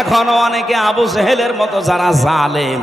এখনও অনেকে আবু সেহেলের মতো যারা জালেম,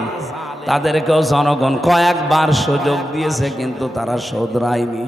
তাদেরকেও জনগণ কয়েকবার সুযোগ দিয়েছে, কিন্তু তারা শোধরায়নি।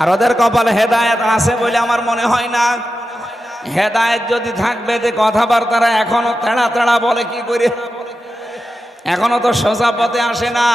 আর ওদের কপালে হেদায়েত আছে বলে আমার মনে হয় না। হেদায়েত যদি থাকবে যে কথাবার্তারা এখনও তেড়া তেড়া বলে কি করে? এখনও তো সোজা পথে আসে না।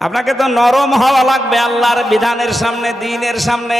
আপনাকে তো নরম হওয়া লাগবে আল্লাহর বিধানের সামনে, দিনের সামনে।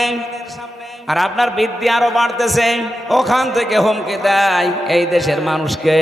আর আপনার বৃদ্ধি আরও বাড়তেছে। ওখান থেকে হুমকি দেয় এই দেশের মানুষকে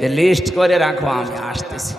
যে লিস্ট করে রাখো, আমি আসতেছি।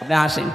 আপনি আসেন।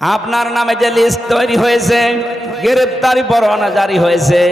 আপনার নামে যে লিস্ট তৈরি হয়েছে, গ্রেপ্তারি পরোয়ানা জারি হয়েছে।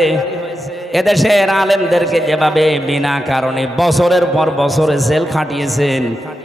এদেশের আলেমদেরকে যেভাবে বিনা কারণে বছরের পর বছরে সেল খাটিয়েছেন,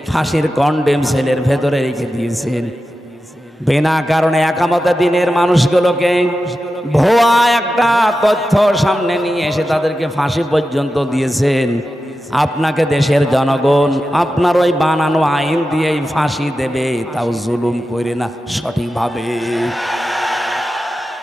ফাঁসির কন্ডেম সেলের ভেতরে রেখে দিয়েছেন বিনা কারণে একামত দিনের মানুষগুলোকে ভুয়া একটা তথ্য সামনে নিয়ে এসে তাদেরকে ফাঁসি পর্যন্ত দিয়েছেন। আপনাকে দেশের জনগণ, আপনার ওই বানানো আইন দিয়েই ফাঁসি দেবে, তাও জুলুম করে না সঠিকভাবে।